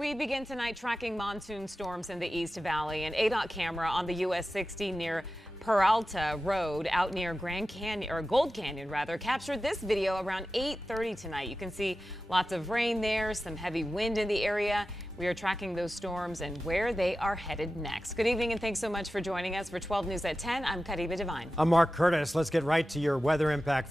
We begin tonight tracking monsoon storms in the East Valley. An ADOT camera on the US 60 near Peralta Road out near Grand Canyon or Gold Canyon rather captured this video around 8:30 tonight. You can see lots of rain there, some heavy wind in the area. We are tracking those storms and where they are headed next. Good evening and thanks so much for joining us for 12 News at 10. I'm Caribe Devine. I'm Mark Curtis. Let's get right to your weather impact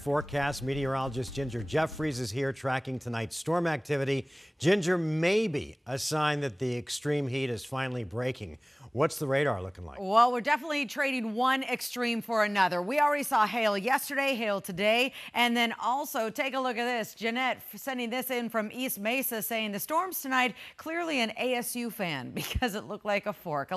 forecast. Meteorologist Ginger Jeffries is here tracking tonight's storm activity. Ginger may be a sign that the extreme heat is finally breaking. What's the radar looking like? Well, we're definitely trading one extreme for another. We already saw hail yesterday, hail today, and then also take a look at this. Jeanette sending this in from East Mesa saying the storms tonight, clearly an ASU fan because it looked like a fork. I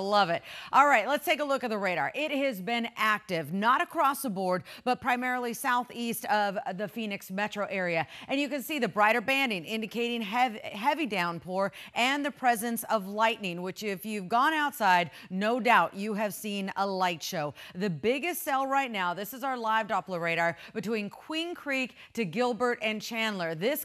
love it. All right, let's take a look at the radar. It has been active, not across the board, but primarily southeast of the Phoenix metro area. And you can see the brighter banding indicating heavy, heavy downpour and the presence of lightning, which if you've gone outside, no doubt you have seen a light show. The biggest cell right now, this is our live Doppler radar between Queen Creek to Gilbert and Chandler. This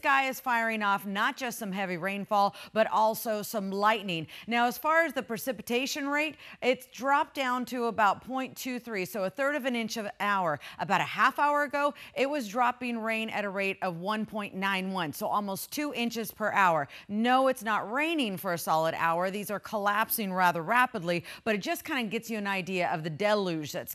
guy is firing off not just some heavy rainfall, but also some lightning. Now, as far as the precipitation rate, it's dropped down to about 0.23, so a third of an inch of an hour. About a half hour ago, it was dropping rain at a rate of 1.91, so almost two inches per hour. No, it's not raining for a solid hour. These are collapsing rather rapidly but it just kind of gets you an idea of the deluge that's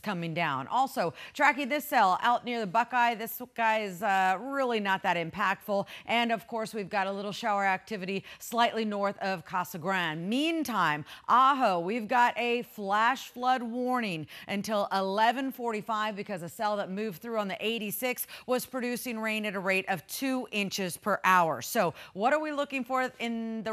coming down. Also, tracking this cell out near the Buckeye, this guy is uh, really not that impactful. And of course, we've got a little shower activity slightly north of Casa Grande. Meantime, Ajo, we've got a flash flood warning until 1145 because a cell that moved through on the 86 was producing rain at a rate of two inches per hour. So what are we looking for in the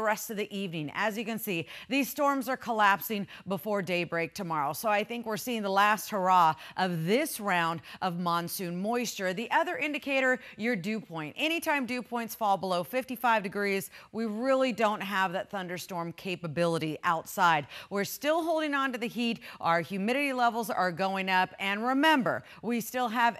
rest of the evening? As you can see, these storms are collapsing before daybreak tomorrow. So I think we're seeing the last hurrah of this round of monsoon moisture. The other indicator, your dew point. Anytime dew points fall below 55 degrees, we really don't have that thunderstorm capability outside. We're still holding on to the heat. Our humidity levels are going up. And remember, we still have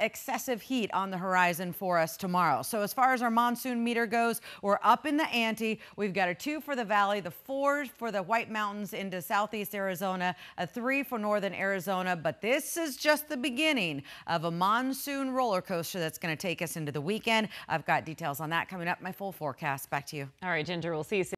excessive heat on the horizon for us tomorrow. So as far as our monsoon meter goes, we're up in the ante. We've got a two for the valley, the four for the White Mountains into southeast Arizona Arizona, a three for northern Arizona. But this is just the beginning of a monsoon roller coaster that's going to take us into the weekend. I've got details on that coming up. My full forecast. Back to you. All right, Ginger, we'll see you soon.